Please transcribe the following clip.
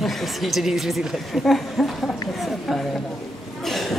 you did use his That's so funny.